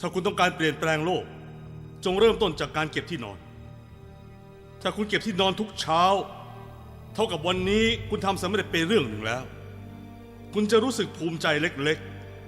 ถ้าคุณต้องการเปลี่ยนแปลงโลก จงเริ่มต้นจากการเก็บที่นอน ถ้าคุณเก็บที่นอนทุกเช้า เท่ากับวันนี้คุณทำสำเร็จไปเรื่องหนึ่งแล้ว คุณจะรู้สึกภูมิใจเล็ก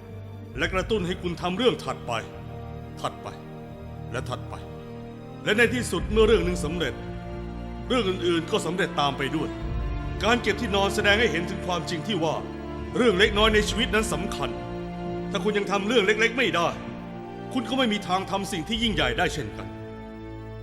ๆ และกระตุ้นให้คุณทำเรื่องถัดไป ถัดไป และถัดไป และในที่สุดเมื่อเรื่องหนึ่งสำเร็จ เรื่องอื่นๆก็สำเร็จตามไปด้วย การเก็บที่นอนแสดงให้เห็นถึงความจริงที่ว่า เรื่องเล็กน้อยในชีวิตนั้นสำคัญ ถ้าคุณยังทำเรื่องเล็ก ๆ ไม่ได้ คุณก็ไม่มีทางทำสิ่งที่ยิ่งใหญ่ได้เช่นกัน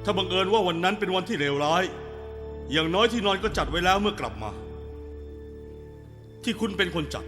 ถ้าบังเอิญว่าวันนั้นเป็นวันที่เลวร้าย อย่างน้อยที่นอนก็จัดไว้แล้วเมื่อกลับมา ที่คุณเป็นคนจัด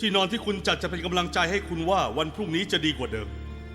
ที่นอนที่คุณจัดจะเป็นกำลังใจให้คุณว่าวันพรุ่งนี้จะดีกว่าเดิม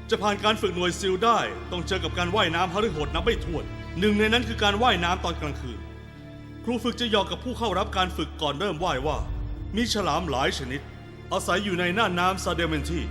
จะผ่านการฝึกหน่วยซิลได้ ต้องเจอกับการว่ายน้ำฮาริโหดนับไม่ถ้วน หนึ่งในนั้นคือการว่ายน้ำตอนกลางคืน ครูฝึกจะหยอกกับผู้เข้ารับการฝึกก่อนเริ่มว่ายว่า มีฉลามหลายชนิด อาศัยอยู่ในหน้าน้ำซาเดเมนที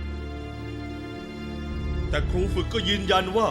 แต่ครูฝึกก็ยืนยันว่า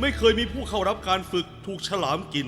ไม่เคยมีผู้เข้ารับการฝึกถูกฉลามกิน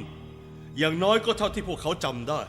อย่างน้อยก็เท่าที่พวกเขาจำได้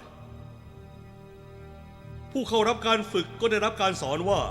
ผู้เข้ารับการฝึกก็ได้รับการสอนว่า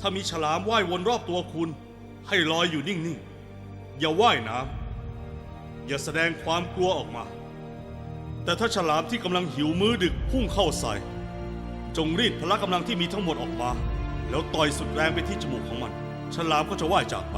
ถ้ามีฉลามว่ายวนรอบตัวคุณ ให้ลอยอยู่นิ่งๆ อย่าว่ายน้ำอย่าแสดงความกลัวออกมา แต่ถ้าฉลามที่กำลังหิวมื้อดึกพุ่งเข้าใส่ จงรีดพละกำลังที่มีทั้งหมดออกมา แล้วต่อยสุดแรงไปที่จมูกของมัน ฉลามก็จะว่ายจากไป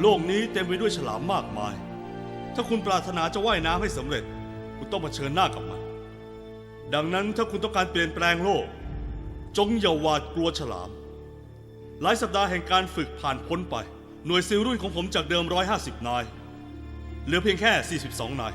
โลกนี้เต็มไปด้วยฉลามมากมาย ถ้าคุณปรารถนาจะว่ายน้ำให้สำเร็จ คุณต้องเผชิญหน้ากับมัน ดังนั้นถ้าคุณต้องการเปลี่ยนแปลงโลก จงอย่าหวาดกลัวฉลาม หลายสัปดาห์แห่งการฝึกผ่านพ้นไป หน่วยซิลรุ่นของผมจากเดิม 150 นาย เหลือเพียงแค่ 42 นาย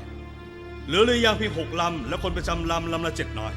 เหลือเรือยางเพียง 6 ลำ และคนประจำลำลำละ 7 นาย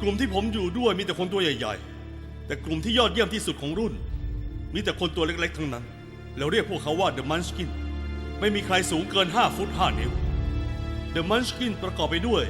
กลุ่มที่ผมอยู่ด้วยมีแต่คนตัวใหญ่ ๆ แต่กลุ่มที่ยอดเยี่ยมที่สุดของรุ่น มีแต่คนตัวเล็ก ๆ ทั้งนั้น แล้วเรียกพวกเขาว่า The Munchkin ไม่มีใครสูงเกิน 5 ฟุต 5 นิ้ว The Munchkin ประกอบไปด้วย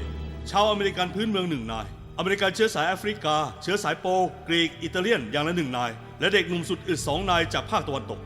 ชาวอเมริกันพื้นเมืองหนึ่งนาย อเมริกันเชื้อสายแอฟริกา เชื้อสายโปลกรีก อิตาเลียนอย่างละหนึ่งนาย และเด็กหนุ่มสุดอึดสองนายจากภาคตะวันตก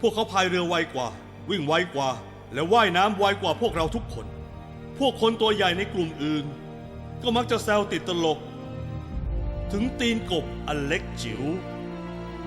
พวกเขาพายเรือไวกว่า วิ่งไวกว่า และว่ายน้ำไวกว่าพวกเราทุกคน พวกคนตัวใหญ่ในกลุ่มอื่น ก็มักจะแซวติดตลก ถึงตีนกบอันเล็กจิ๋ว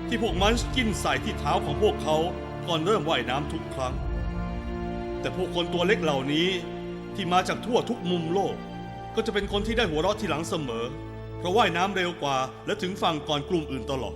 ที่พวกมันกินใส่ที่เท้าของพวกเขา ก่อนเริ่มว่ายน้ำทุกครั้ง แต่พวกคนตัวเล็กเหล่านี้ที่มาจากทั่วทุกมุมโลก ก็จะเป็นคนที่ได้หัวเราะทีหลังเสมอ เพราะว่ายน้ำเร็วกว่า และถึงฝั่งก่อนกลุ่มอื่นตลอด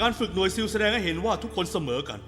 การฝึกหน่วยซิลแสดงให้เห็นว่าทุกคนเสมอกัน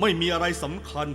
ไม่มีอะไรสำคัญ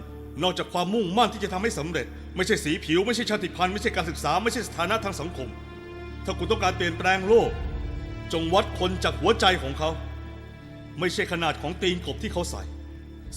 นอกจากความมุ่งมั่นที่จะทำให้สำเร็จ ไม่ใช่สีผิว ไม่ใช่ชาติพันธุ์ไม่ใช่การศึกษาไม่ใช่สถานะทางสังคม ถ้าคุณต้องการเปลี่ยนแปลงโลก จงวัดคนจากหัวใจของเขา ไม่ใช่ขนาดของตีนกบที่เขาใส่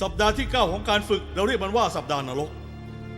สัปดาห์ที่ 9 ของการฝึกเราเรียกมันว่าสัปดาห์นรก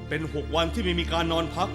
เป็น 6 วันที่ไม่มีการนอนพัก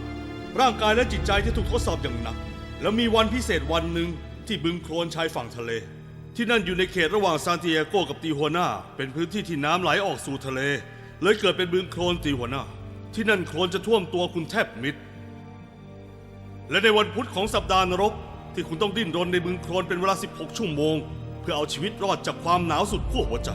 ร่างกายและจิตใจที่ถูกทดสอบอย่างหนัก แล้วมีวันพิเศษวันหนึ่งที่บึงโคลนชายฝั่งทะเล ที่นั่นอยู่ในเขตระหว่างซานติเอโกกับติฮัวหน้า เป็นพื้นที่ที่น้ำไหลออกสู่ทะเล เลยเกิดเป็นบึงโคลนติฮัวหน้า ที่นั่นโคลนจะท่วมตัวคุณแทบมิด และในวันพุธของสัปดาห์นรก ที่คุณต้องดิ้นรนในบึงโคลนเป็นเวลา 16 ชั่วโมง เพื่อเอาชีวิตรอดจากความหนาวสุดขั้วหัวใจ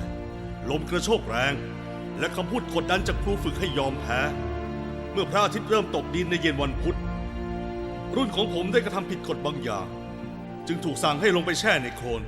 ลมกระโชกแรง และคำพูดกดดันจากครูฝึกให้ยอมแพ้ เมื่อพระอาทิตย์เริ่มตกดินในเย็นวันพุธ รุ่นของผมได้กระทำผิดกฎบางอย่าง จึงถูกสั่งให้ลงไปแช่ในโคลน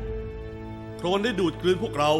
โคลนได้ดูดกลืนพวกเรา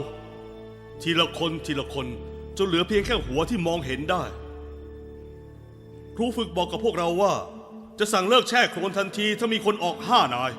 ทีละคนทีละคนจนเหลือเพียงแค่หัวที่มองเห็นได้ ครูฝึกบอกกับพวกเราว่า จะสั่งเลิกแช่โคลนทันทีถ้ามีคนออกห้านาย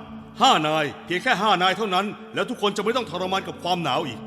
ห้านาย เพียงแค่ห้านายเท่านั้น แล้วทุกคนจะไม่ต้องทรมานกับความหนาวอีก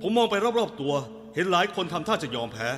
ผมมองไปรอบๆตัว เห็นหลายคนทำท่าจะยอมแพ้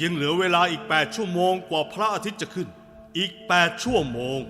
ยังเหลือเวลาอีก 8 ชั่วโมงกว่าพระอาทิตย์จะขึ้น อีก 8 ชั่วโมง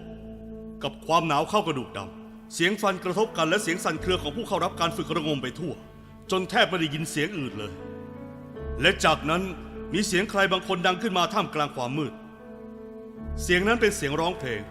กับความหนาวเข้ากระดูกดำเสียงฟันกระทบกันและเสียงสั่นเครือของผู้เข้ารับการฝึกระงมไปทั่ว จนแทบไม่ได้ยินเสียงอื่นเลย และจากนั้นมีเสียงใครบางคนดังขึ้นมาท่ามกลางความมืด เสียงนั้นเป็นเสียงร้องเพลง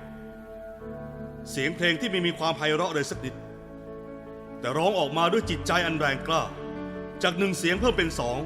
เสียงเพลงที่ไม่มีความไพเราะเลยสักนิด แต่ร้องออกมาด้วยจิตใจอันแรงกล้า จากหนึ่งเสียงเพิ่มเป็นสอง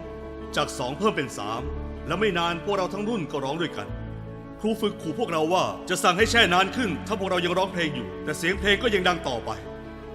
จากสองเพิ่มเป็นสาม และไม่นานพวกเราทั้งรุ่นก็ร้องด้วยกัน ครูฝึกขู่พวกเราว่าจะสั่งให้แช่นานขึ้น ถ้าพวกเรายังร้องเพลงอยู่ แต่เสียงเพลงก็ยังดังต่อไป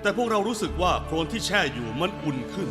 แต่พวกเรารู้สึกว่าโคลนที่แช่อยู่มันอุ่นขึ้น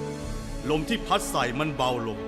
ลมที่พัดใส่มันเบาลง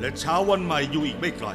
และเช้าวันใหม่อยู่อีกไม่ไกล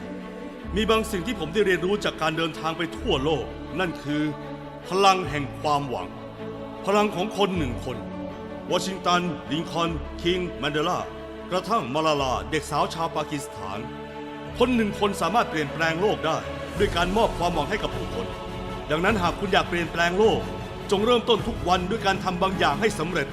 มีบางสิ่งที่ผมได้เรียนรู้จากการเดินทางไปทั่วโลก นั่นคือ พลังแห่งความหวัง พลังของคนหนึ่งคนวอชิงตัน ลิงคอน คิง แมนเดลา กระทั่งมาลาลาเด็กสาวชาวปากีสถาน คนหนึ่งคนสามารถเปลี่ยนแปลงโลกได้ ด้วยการมอบความหวังให้กับผู้คน ดังนั้นหากคุณอยากเปลี่ยนแปลงโลก จงเริ่มต้นทุกวันด้วยการทำบางอย่างให้สำเร็จ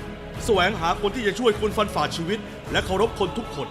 แสวงหาคนที่จะช่วยคุณฟันฝ่าชีวิต และเคารพคนทุกคน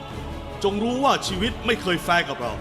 จงรู้ว่าชีวิตไม่เคยแฟร์กับเรา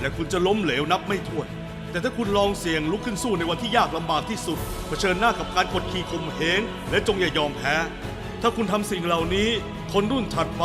และคุณจะล้มเหลวนับไม่ถ้วนแต่ถ้าคุณลองเสี่ยงลุกขึ้นสู้ในวันที่ยากลำบากที่สุด เผชิญหน้ากับการกดขี่ข่มเหงและจงอย่ายอมแพ้ ถ้าคุณทำสิ่งเหล่านี้ คนรุ่นถัดไป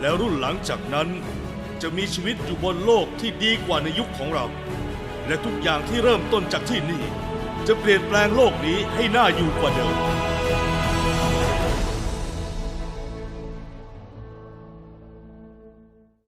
แล้วรุ่นหลังจากนั้น จะมีชีวิตอยู่บนโลกที่ดีกว่าในยุคของเรา และทุกอย่างที่เริ่มต้นจากที่นี่ จะเปลี่ยนแปลงโลกนี้ให้น่าอยู่กว่าเดิม